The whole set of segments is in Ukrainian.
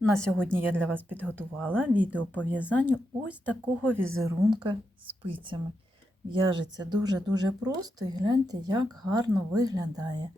На сьогодні я для вас підготувала відео по в'язанню ось такого візерунка спицями. В'яжеться дуже-дуже просто і гляньте, як гарно виглядає.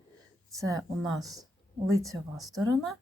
Це у нас лицьова сторона.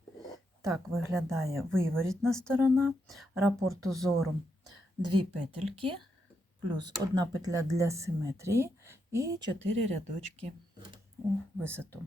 Так виглядає виворітна сторона. Рапорт узором дві петельки, плюс одна петля для симетрії і 4 рядочки у висоту.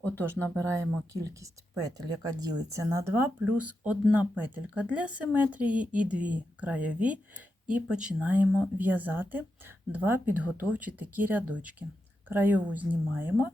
Отож, набираємо кількість петель, яка ділиться на 2, плюс одна петелька для симетрії і дві краєві, і починаємо в'язати два підготовчі такі рядочки. Краєву знімаємо,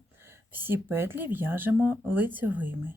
всі петлі в'яжемо лицьовими.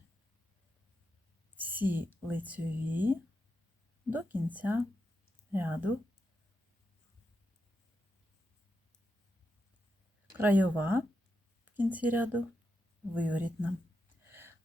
Всі лицьові до кінця ряду. Краєва в кінці ряду виворітна.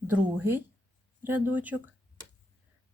Другий рядочок,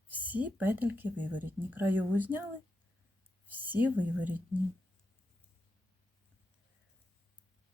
всі петельки виворітні. Краєву зняли, всі виворітні.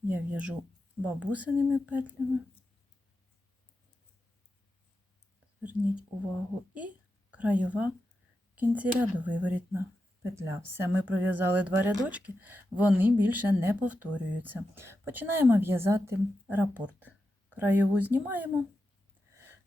Я в'яжу бабусиними петлями. Зверніть увагу, і краєва в кінці ряду виворітна петля. Все, ми пров'язали два рядочки, вони більше не повторюються. Починаємо в'язати рапорт. Краєву знімаємо,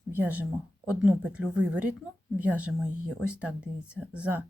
в'яжемо одну петлю виворітну, в'яжемо її ось так, дивіться, за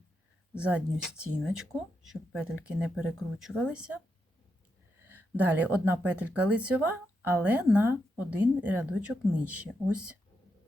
задню стіночку, щоб петельки не перекручувалися. Далі одна петелька лицьова, але на один рядочок нижче, ось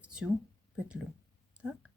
в цю петлю. Так?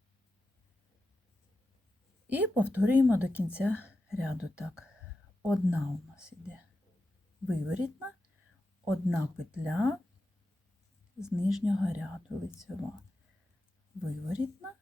І повторюємо до кінця ряду так. Одна у нас іде виворітна, одна петля з нижнього ряду лицьова. Виворітна,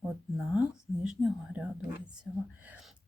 одна з нижнього ряду лицьова.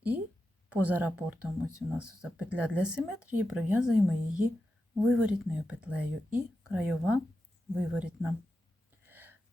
І поза рапортом ось у нас петля для симетрії, пров'язуємо її виворітною петлею і краєва виворітна.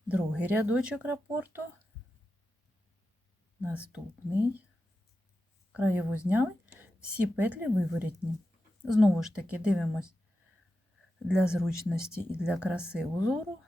Другий рядочок рапорту. Наступний. Краєву зняли, всі петлі виворітні. Знову ж таки, дивимось для зручності і для краси узору.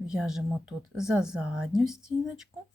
В'яжемо тут за задню стіночку,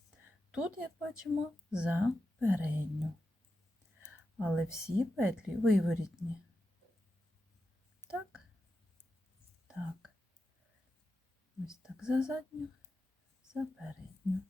тут, як бачимо, за передню. Але всі петлі виворітні. Так, так. Ось так за задню, за передню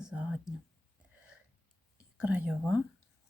за задню. І краєва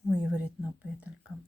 виворітна петелька.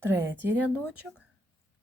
Третій рядочок,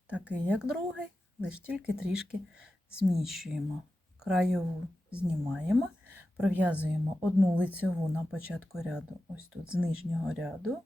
такий як другий, лише тільки трішки зміщуємо. Краєву знімаємо, пров'язуємо одну лицьову на початку ряду, ось тут з нижнього ряду.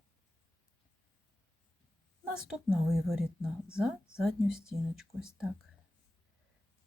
Наступна виворітна за задню стіночку, ось так.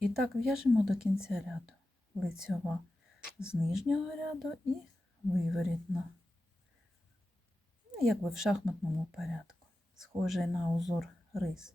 І так в'яжемо до кінця ряду. Лицьова з нижнього ряду і виворітна. Ну, якби в шахматному порядку схожий на узор рис.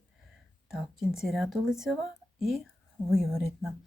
Так, в кінці ряду лицева і виворітна.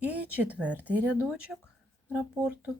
І четвертий рядочок рапорту.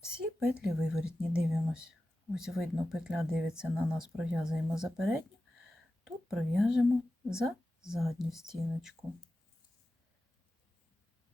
Всі петлі виворітні, дивимось. Ось видно, петля дивиться на нас, пров'язуємо за передню, тут пров'яжемо за задню стіночку.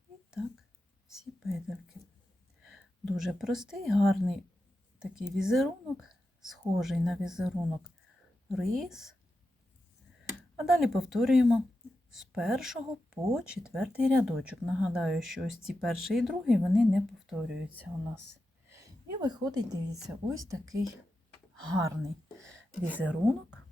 І так, всі петельки. Дуже простий, гарний такий візерунок, схожий на візерунок рис. А далі повторюємо з першого по четвертий рядочок. Нагадаю, що ось ці перший і другий вони не повторюються у нас. І виходить, дивіться, ось такий гарний візерунок.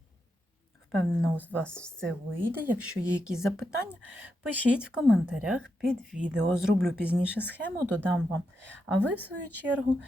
Впевнена, у вас все вийде. Якщо є якісь запитання, пишіть в коментарях під відео. Зроблю пізніше схему, додам вам. А ви, в свою чергу,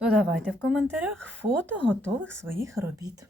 додавайте в коментарях фото готових своїх робіт.